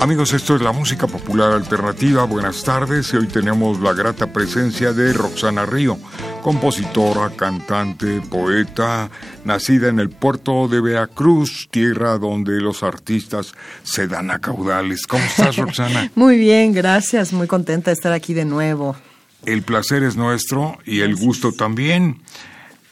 Amigos, esto es la música popular alternativa. Buenas tardes y hoy tenemos la grata presencia de Roxana Río, compositora, cantante, poeta, nacida en el puerto de Veracruz, tierra donde los artistas se dan a caudales. ¿Cómo estás, Roxana? Muy bien, gracias. Muy contenta de estar aquí de nuevo. El placer es nuestro y el gusto también.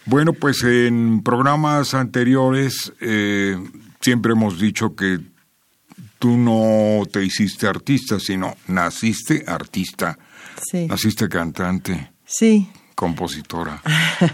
Bueno, pues en programas anteriores eh, siempre hemos dicho que tú no te hiciste artista, sino naciste artista. Sí. Naciste cantante. Sí. Compositora.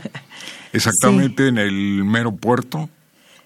Exactamente en el mero puerto.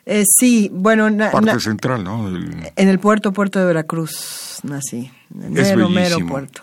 Eh, sí, bueno. Parte central, ¿no? En el puerto, puerto de Veracruz, nací. En el es mero, mero puerto.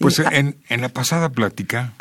Pues en, en, la pasada plática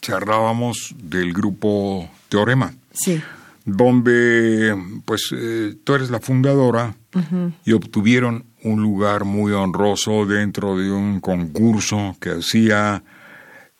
charlábamos del grupo Teorema. Sí donde pues eh, tú eres la fundadora y obtuvieron un lugar muy honroso dentro de un concurso que hacía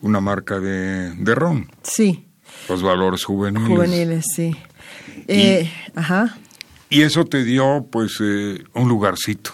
una marca de, de ron. Sí. Los valores juveniles. Juveniles, sí. Eh, ajá. Y eso te dio pues eh, un lugarcito.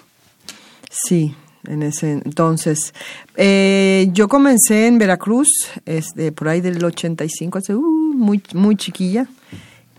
Sí, en ese entonces. yo comencé en Veracruz, este, por ahí del 85, hace, uh, muy, muy chiquilla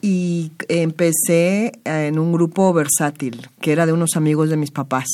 y empecé en un grupo versátil, que era de unos amigos de mis papás.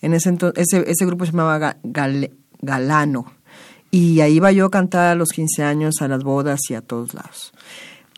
En ese, ese, ese grupo se llamaba Galano. Y ahí iba yo a cantar a los 15 años, a las bodas y a todos lados.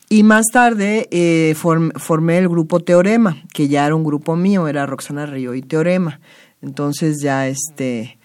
Y más tarde eh, formé el grupo Teorema, que ya era un grupo mío, era Roxana Río y Teorema. Entonces ya este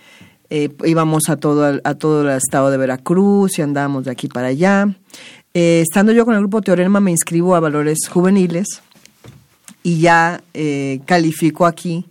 eh, íbamos a todo, a todo el estado de Veracruz y andábamos de aquí para allá. Eh, estando yo con el grupo Teorema me inscribo a valores juveniles y ya eh, califico aquí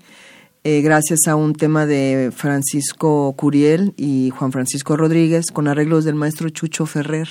eh, gracias a un tema de Francisco Curiel y Juan Francisco Rodríguez con arreglos del maestro Chucho Ferrer.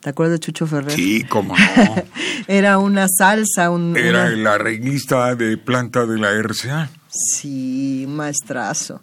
¿Te acuerdas de Chucho Ferrer? Sí, cómo no. Era una salsa. Un, Era el arreglista de planta de la RCA. Sí, maestrazo.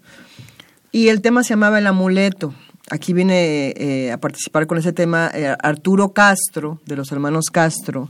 Y el tema se llamaba El Amuleto. Aquí viene eh, a participar con ese tema eh, Arturo Castro, de los hermanos Castro.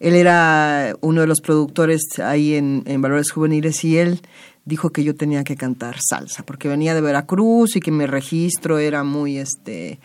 Él era uno de los productores ahí en, Valores Juveniles y él dijo que yo tenía que cantar salsa, porque venía de Veracruz y que mi registro era muy, este,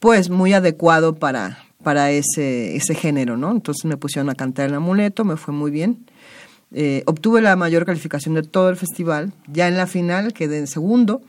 pues, muy adecuado para, para ese, ese género, ¿no? Entonces me pusieron a cantar el amuleto, me fue muy bien. Eh, obtuve la mayor calificación de todo el festival. Ya en la final quedé en segundo.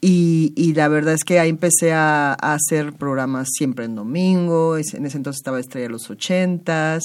Y, y, la verdad es que ahí empecé a, hacer programas siempre en domingo, en ese entonces estaba Estrella de los ochentas,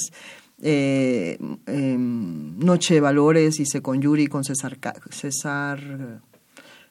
eh, em, Noche de Valores hice con Yuri, con César, César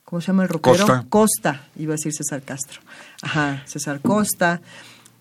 ¿cómo se llama el rockero? Costa. Costa, iba a decir César Castro. Ajá, César Costa.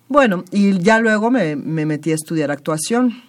Bueno, y ya luego me, me metí a estudiar actuación.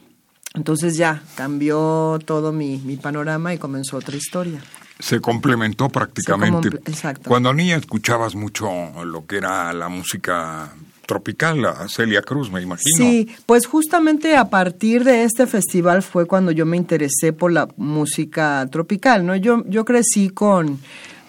Entonces ya cambió todo mi, mi panorama y comenzó otra historia se complementó prácticamente. exacto. Cuando niña escuchabas mucho lo que era la música tropical, la Celia Cruz, me imagino. Sí, pues justamente a partir de este festival fue cuando yo me interesé por la música tropical, ¿no? Yo, yo crecí con,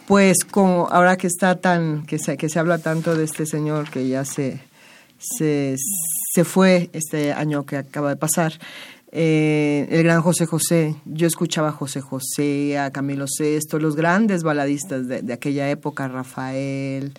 pues, con, ahora que está tan, que se, que se habla tanto de este señor que ya se, se, se fue este año que acaba de pasar, eh, el gran José José. Yo escuchaba a José José, a Camilo Sesto, los grandes baladistas de, aquella época, Rafael.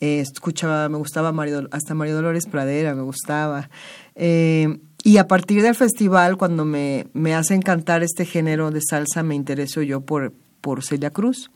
Eh, escuchaba, me gustaba Mario, hasta Mario Dolores Pradera, me gustaba. Eh, y a partir del festival, cuando me, me hacen cantar este género de salsa, me interesó yo por, por Celia Cruz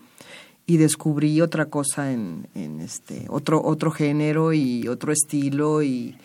y descubrí otra cosa en, en este otro otro género y otro estilo y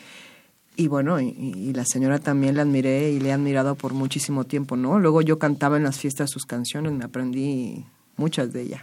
y bueno, y, la señora también la admiré y le he admirado por muchísimo tiempo, ¿no? Luego yo cantaba en las fiestas sus canciones, me aprendí muchas de ellas.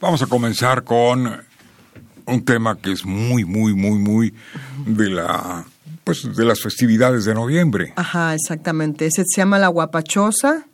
Vamos a comenzar con un tema que es muy, muy, muy, muy de la pues de las festividades de noviembre. Ajá, exactamente. Ese se llama La Guapachosa.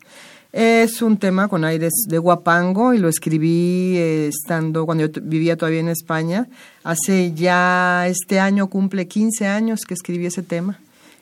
Es un tema con aires de guapango y lo escribí eh, estando cuando yo vivía todavía en España. Hace ya este año cumple 15 años que escribí ese tema.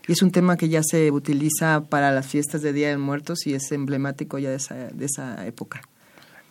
Y es un tema que ya se utiliza para las fiestas de Día de Muertos y es emblemático ya de esa, de esa época.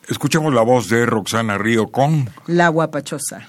Escuchamos la voz de Roxana Río con La Guapachosa.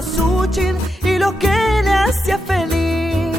Y lo que le hacía feliz.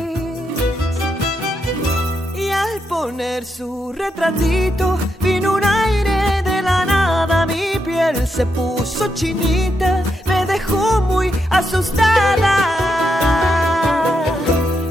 Y al poner su retratito vino un aire de la nada, mi piel se puso chinita, me dejó muy asustada.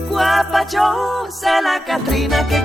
Guapachosa la Catrina que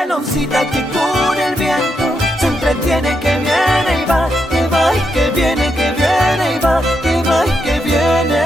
peloncita que con el viento se entretiene, que viene y va, que va y que viene, que viene y va, que va y que viene.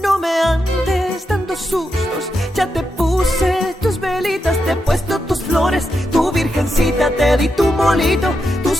No me andes dando sustos, ya te puse tus velitas, te he puesto tus flores, tu virgencita, te di tu molito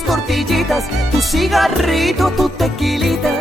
tortillitas, tu cigarrito, tu tequilita.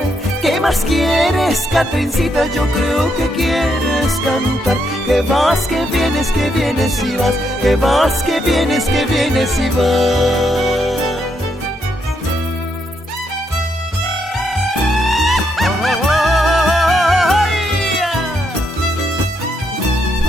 ¿Qué más quieres, Catrincita? Yo creo que quieres cantar. Que vas, que vienes, que vienes y vas. Que vas, que vienes, que vienes y vas.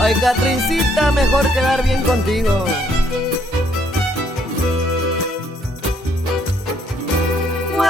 Ay, Catrincita, mejor quedar bien contigo.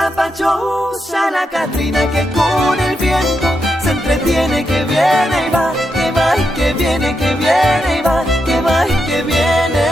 Guapachosa la Catrina que con el viento se entretiene, que viene y va, que va y que viene, que viene y va, que va y que viene.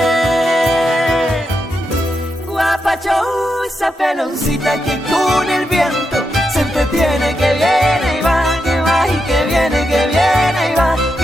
Guapachosa peloncita que con el viento se entretiene, que viene y va, que va y que viene, que viene y va,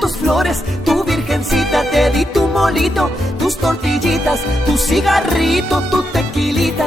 tus flores, tu virgencita, te di tu molito, tus tortillitas, tu cigarrito, tu tequilita.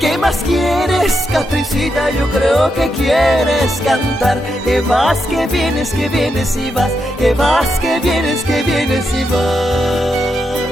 ¿Qué más quieres, Catricita? Yo creo que quieres cantar. Que vas, que vienes, que vienes y vas. Que vas, que vienes, que vienes y vas.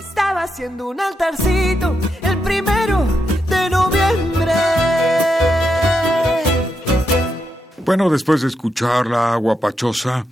Estaba haciendo un altarcito el primero bueno, después de escuchar la guapachosa,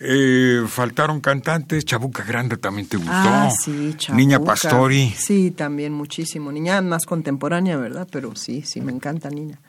eh, faltaron cantantes, Chabuca Grande también te gustó. Ah, sí, Chabuca. Niña Pastori. Sí, también muchísimo. Niña más contemporánea, ¿verdad? Pero sí, sí, me encanta Niña.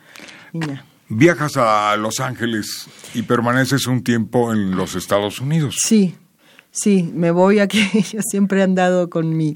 Niña. Viajas a Los Ángeles y permaneces un tiempo en los Estados Unidos. Sí, sí, me voy aquí. Yo siempre he andado con mi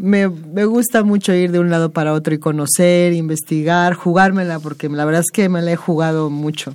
me, me, gusta mucho ir de un lado para otro y conocer, investigar, jugármela, porque la verdad es que me la he jugado mucho.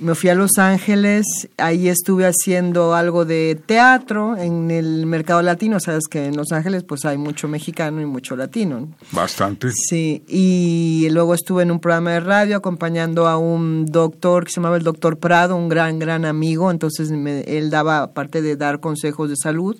Me fui a Los Ángeles, ahí estuve haciendo algo de teatro en el mercado latino, sabes que en Los Ángeles pues hay mucho mexicano y mucho latino. Bastante. Sí, y luego estuve en un programa de radio acompañando a un doctor que se llamaba el doctor Prado, un gran, gran amigo, entonces él daba, aparte de dar consejos de salud,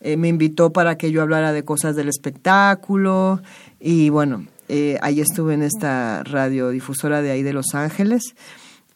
eh, me invitó para que yo hablara de cosas del espectáculo y bueno, eh, ahí estuve en esta radiodifusora de ahí de Los Ángeles.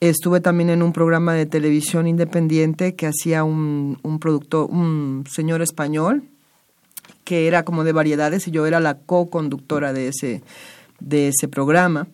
Estuve también en un programa de televisión independiente que hacía un, un productor, un señor español, que era como de variedades y yo era la co-conductora de ese, de ese programa.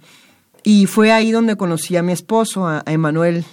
Y fue ahí donde conocí a mi esposo, a, a Emanuel.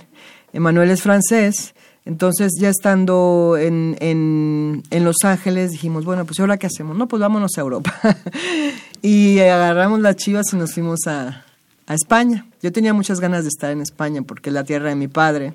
Emanuel es francés entonces, ya estando en, en, en, Los Ángeles, dijimos, bueno, pues ahora qué hacemos? No, pues vámonos a Europa. y agarramos las chivas y nos fuimos a, a, España. Yo tenía muchas ganas de estar en España porque es la tierra de mi padre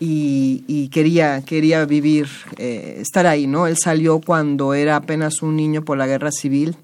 y, y quería, quería vivir, eh, estar ahí, ¿no? Él salió cuando era apenas un niño por la guerra civil.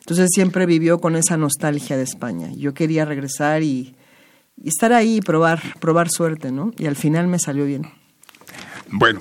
Entonces siempre vivió con esa nostalgia de España. Yo quería regresar y, y estar ahí y probar, probar suerte, ¿no? Y al final me salió bien. Bueno,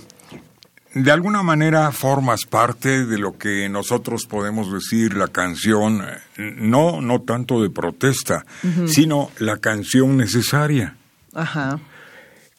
de alguna manera formas parte de lo que nosotros podemos decir la canción, no, no tanto de protesta, sino la canción necesaria. Ajá.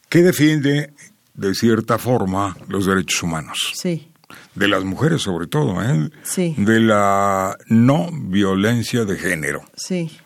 Que defiende, de cierta forma, los derechos humanos. Sí. De las mujeres sobre todo, ¿eh? Sí. De la no violencia de género. Sí.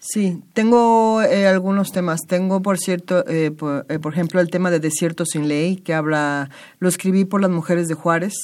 Sí, tengo eh, algunos temas. Tengo, por cierto, eh, eh, por, ejemplo, el tema de Desierto sin Ley, que habla, lo escribí por las mujeres de Juárez,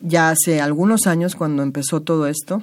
ya hace algunos años cuando empezó todo esto.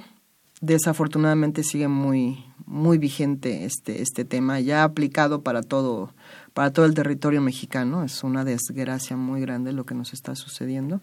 Desafortunadamente sigue muy, muy vigente este, este tema, ya aplicado para todo, para todo el territorio mexicano. Es una desgracia muy grande lo que nos está sucediendo,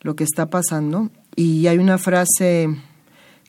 lo que está pasando. Y hay una frase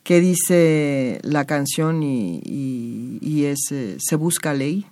qué dice la canción y, y, es eh, se busca ley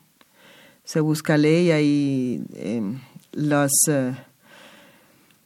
se busca ley hay em, las eh,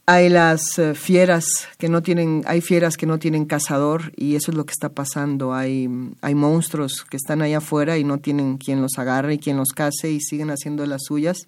hay las eh, fieras que no tienen hay fieras que no tienen cazador y eso es lo que está pasando. Hay hay monstruos que están allá afuera y no tienen quien los agarre y quien los case y siguen haciendo las suyas.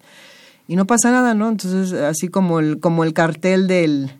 Y no pasa nada no entonces así como el como el cartel del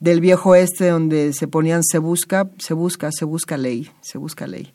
del viejo este donde se ponían se busca, se busca, se busca ley, se busca ley.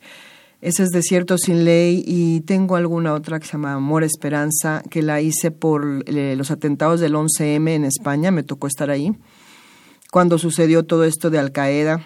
Ese es Desierto sin ley y tengo alguna otra que se llama Amor Esperanza, que la hice por eh, los atentados del 11M en España, me tocó estar ahí. Cuando sucedió todo esto de Al Qaeda,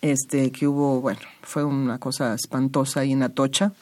este, que hubo, bueno, fue una cosa espantosa ahí en Atocha.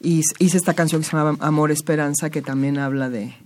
Y hice esta canción que se llama Amor Esperanza, que también habla de,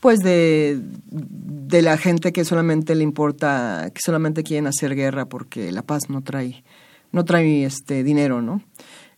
pues de, de la gente que solamente le importa, que solamente quieren hacer guerra porque la paz no trae, no trae este dinero, ¿no?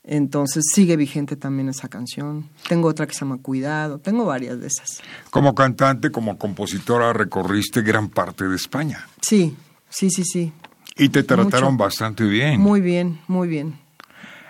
Entonces sigue vigente también esa canción. Tengo otra que se llama Cuidado, tengo varias de esas. Como cantante, como compositora, recorriste gran parte de España. Sí, sí, sí, sí. Y te trataron bastante bien. Muy bien, muy bien,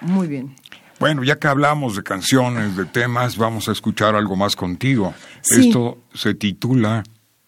muy bien. Bueno, ya que hablamos de canciones, de temas, vamos a escuchar algo más contigo. Esto se titula...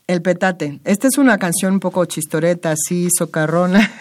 El petate. Esta es una canción un poco chistoreta, así, socarrona,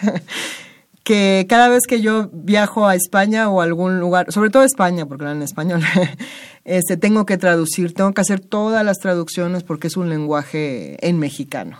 que cada vez que yo viajo a España o a algún lugar, sobre todo a España, porque hablan en español, este, tengo que traducir, tengo que hacer todas las traducciones porque es un lenguaje en mexicano.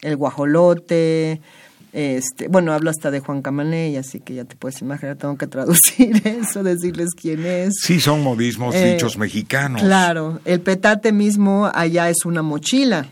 El guajolote, este, bueno, hablo hasta de Juan Camaney, así que ya te puedes imaginar, tengo que traducir eso, decirles quién es. Sí, son modismos eh, dichos mexicanos. Claro, el petate mismo allá es una mochila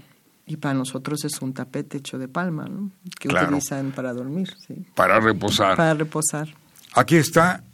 y para nosotros es un tapete hecho de palma, ¿no? Que utilizan para dormir, sí. Para reposar. Para reposar. Aquí está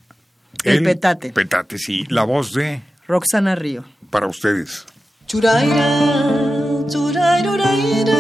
el, petate. Petate, sí. La voz de Roxana Río. Para ustedes. Churaira, churaira,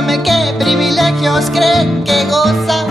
Dígame qué privilegios cree que goza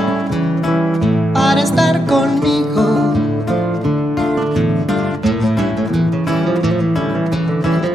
para estar conmigo.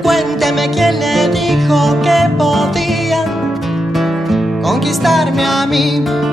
Cuénteme quién le dijo que podía conquistarme a mí.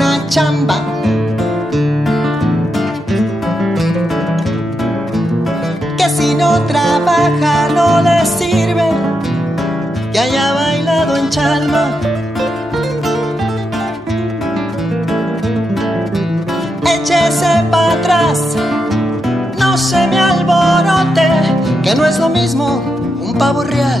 No es lo mismo un pavo real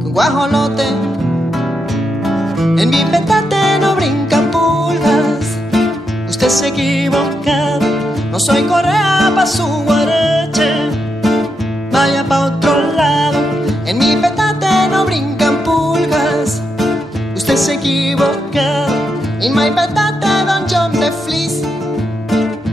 que un guajolote. En mi petate no brincan pulgas, usted se equivoca, no soy correa para su guareche vaya pa' otro lado. En mi petate no brincan pulgas, usted se equivoca. En mi petate jump the fleece,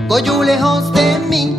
goyu lejos de mí.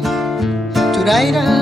Turaira,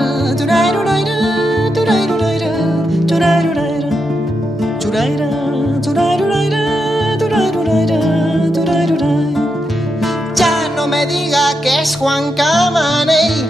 es Juan Camaney,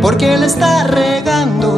porque él está regando.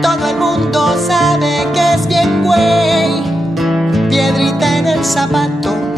Todo el mundo sabe que es bien güey, piedrita en el zapato.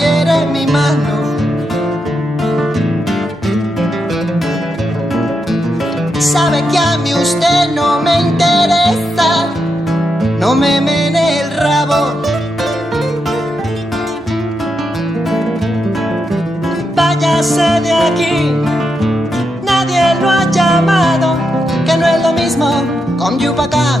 Con acá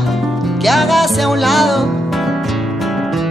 que hágase a un lado.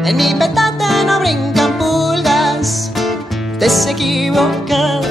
En mi petate no brincan pulgas, usted se equivoca,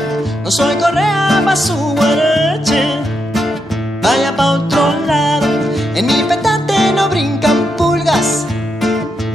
no soy correa para su guarache vaya pa' otro lado. En mi petate no brincan pulgas,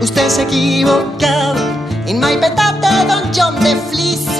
usted se ha equivocado. En mi petate don John de Fleece,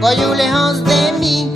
voy lejos de mí.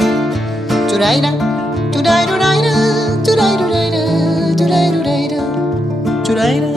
Turaira, turaira, turaira, night.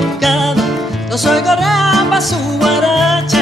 tocado. No soy correa pa' su guaracha.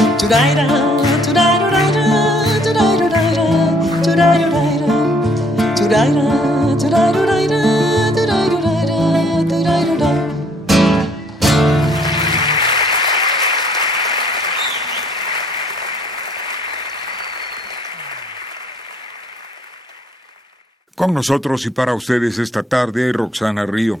Con nosotros y para ustedes esta tarde, Roxana Río.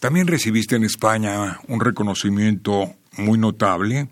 También recibiste en España un reconocimiento muy notable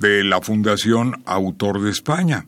de la Fundación Autor de España,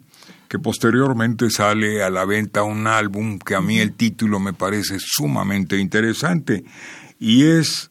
que posteriormente sale a la venta un álbum que a mí el título me parece sumamente interesante y es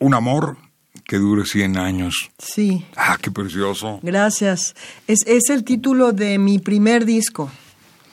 Un amor que dure 100 años. Sí, Ah, qué precioso. gracias. Es, es el título de mi primer disco.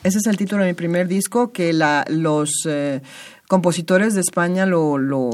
Ese es el título de mi primer disco que la, los eh, compositores de España lo, lo,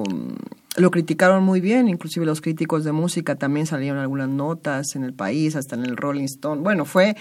criticaron muy bien, inclusive los críticos de música también salieron algunas notas en el país, hasta en el Rolling Stone. Bueno, fue,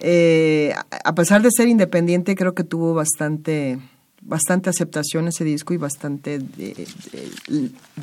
eh, a- pesar de ser independiente, creo que tuvo bastante bastante aceptación ese disco y bastante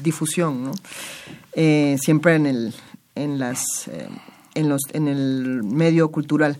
difusión, ¿no? Eh, siempre en el en las eh, en los en el medio cultural.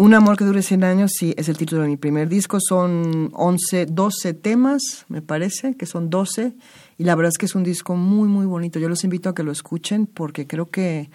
Un amor que dure 100 años, sí, es el título de mi primer disco. Son 11, 12 temas, me parece, que son 12. Y la verdad es que es un disco muy, muy bonito. Yo los invito a que lo escuchen porque creo que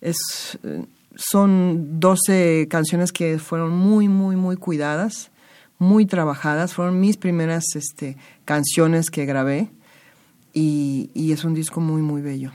es, eh, son 12 canciones que fueron muy, muy, muy cuidadas, muy trabajadas. Fueron mis primeras este, canciones que grabé. Y, y es un disco muy, muy bello.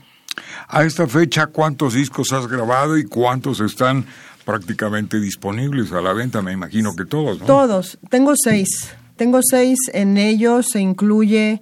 A esta fecha, ¿cuántos discos has grabado y cuántos están prácticamente disponibles a la venta? Me imagino que todos. Todos. Tengo seis. Tengo seis. En ellos se incluye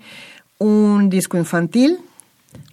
un disco infantil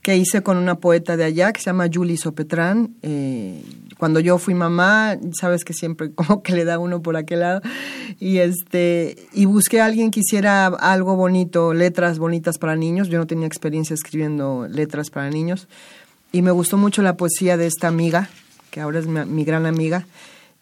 que hice con una poeta de allá que se llama Julie Sopetrán. Eh, cuando yo fui mamá, sabes que siempre como que le da uno por aquel lado. Y este y busqué a alguien que hiciera algo bonito, letras bonitas para niños. Yo no tenía experiencia escribiendo letras para niños. Y me gustó mucho la poesía de esta amiga, que ahora es mi, gran amiga.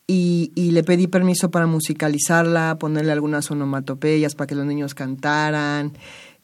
Y, y, le pedí permiso para musicalizarla, ponerle algunas onomatopeyas para que los niños cantaran.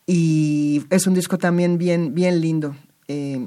Y es un disco también bien, bien lindo. Eh,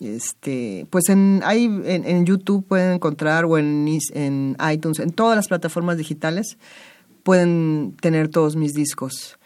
este, pues en, hay, en, en YouTube pueden encontrar o en, en iTunes, en todas las plataformas digitales pueden tener todos mis discos.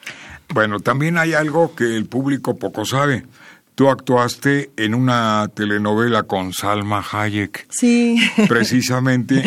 Bueno, también hay algo que el público poco sabe. Tú actuaste en una telenovela con Salma Hayek. Sí, Precisamente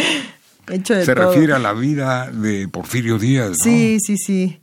he hecho de se todo. refiere a la vida de Porfirio Díaz, ¿no? Sí, sí, sí.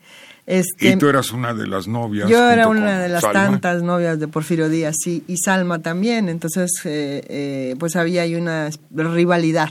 Este, Y tú eras una de las novias. Yo era una de las Salma. tantas novias de Porfirio Díaz, sí, y Salma también, entonces eh, eh, pues había ahí una rivalidad.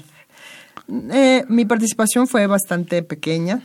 Eh, mi participación fue bastante pequeña,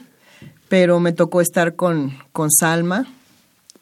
pero me tocó estar con, con Salma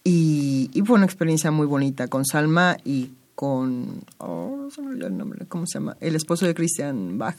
y, y fue una experiencia muy bonita con Salma y con, oh, el nombre, ¿cómo se llama? El esposo de Christian Bach.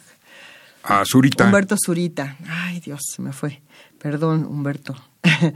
A Zurita. Humberto Zurita. Ay, Dios, se me fue. Perdón, Humberto.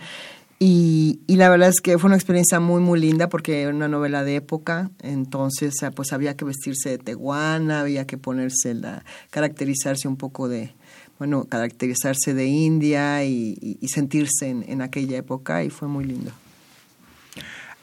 y, y la verdad es que fue una experiencia muy, muy linda porque era una novela de época. Entonces, ah, pues había que vestirse de teguana, había que ponerse la. caracterizarse un poco de. Bueno, caracterizarse de India y sentirse en, en aquella época y fue muy lindo.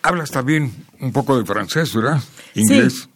Hablas también un poco de francés, ¿verdad? Inglés. Sí.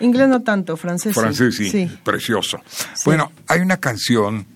Inglés no tanto, francés. sí. Francés, sí. Sí. Precioso. Bueno, hay una canción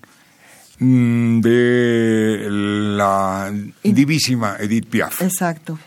mm, de la divísima Edith Piaf Exacto,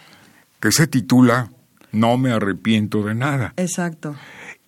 que se titula No me arrepiento de nada. exacto.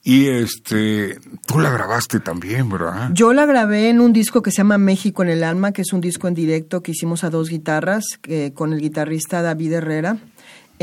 Y este, tú la grabaste también, ¿verdad? Yo la grabé en un disco que se llama México en el Alma, que es un disco en directo que hicimos a dos guitarras que- con el guitarrista David Herrera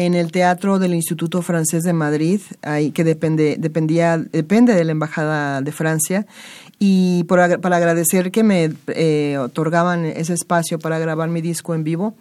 en el Teatro del Instituto Francés de Madrid, ahí que depende, dependía, depende de la Embajada de Francia. Y por para agradecer que me eh, otorgaban ese espacio para grabar mi disco en vivo,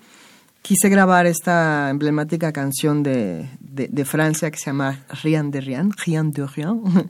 quise grabar esta emblemática canción de, de, de Francia que se llama Rien de Rien, Rien de Rien, que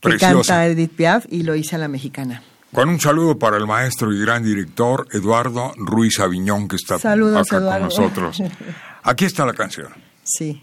Preciosa. canta Edith Piaf y lo hice a la mexicana. Con un saludo para el maestro y gran director Eduardo Ruiz Aviñón, que está Saludos, acá Eduardo. con nosotros. Aquí está la canción. Sí.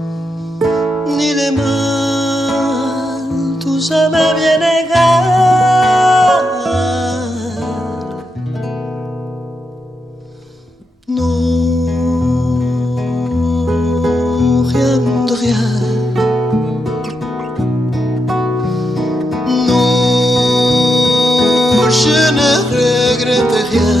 Je ne.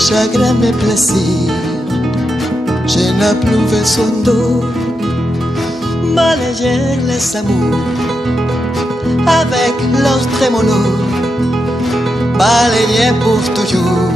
Mes chagrins, mes plaisirs. Je n'ai plus besoin d'eau, balayer les amours avec los trémolos, balayer pour toujours.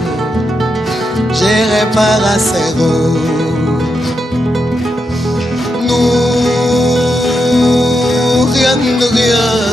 Je repars à zéro. Non, rien rien.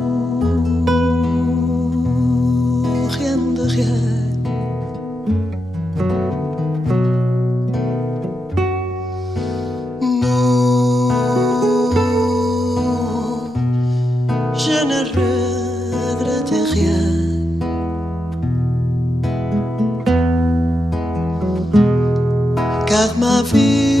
got my feet.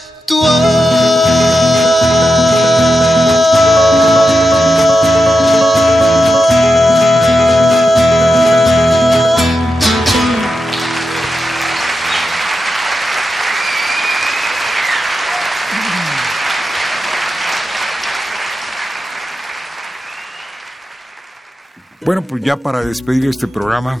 Bueno, pues ya para despedir este programa,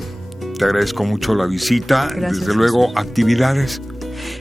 te agradezco mucho la visita. Gracias, Desde luego, actividades.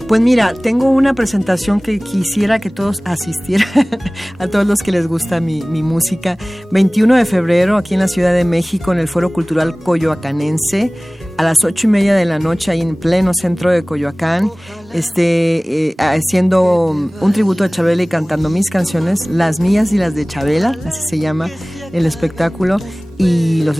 Pues mira, tengo una presentación que quisiera que todos asistieran, a todos los que les gusta mi, mi, música. 21 de febrero, aquí en la Ciudad de México, en el Foro Cultural Coyoacanense, a las ocho y media de la noche, ahí en pleno centro de Coyoacán, este, eh, haciendo un tributo a Chabela y cantando mis canciones, las mías y las de Chabela, así se llama el espectáculo y los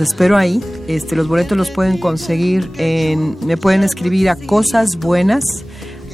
espero ahí. Este, los boletos los pueden conseguir en, me pueden escribir a cosas buenas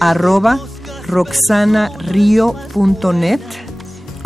arroba roxanario.net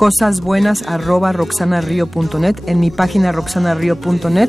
cosas buenas arroba roxanario.net en mi página roxanario.net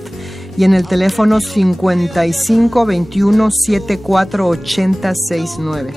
y en el teléfono 55 21 74 80 69.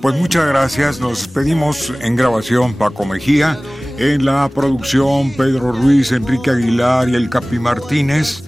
Pues muchas gracias, nos despedimos en grabación Paco Mejía, en la producción Pedro Ruiz, Enrique Aguilar y el Capi Martínez.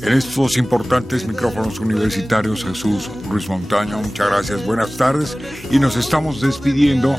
En estos importantes micrófonos universitarios, Jesús Ruiz Montaño, muchas gracias, buenas tardes y nos estamos despidiendo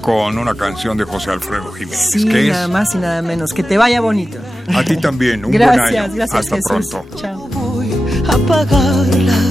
con una canción de José Alfredo Jiménez. Sí, que nada es, más y nada menos. Que te vaya bonito. A ti también, un gracias, buen año. Gracias, Hasta Jesús. pronto. Chao. Voy a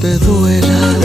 te duela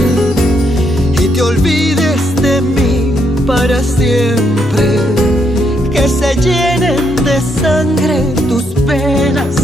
y te olvides de mí para siempre. Que se llenen de sangre tus penas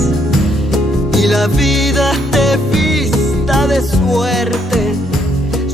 y la vida te vista de suerte.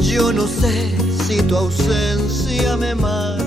Yo no sé si tu ausencia me mate,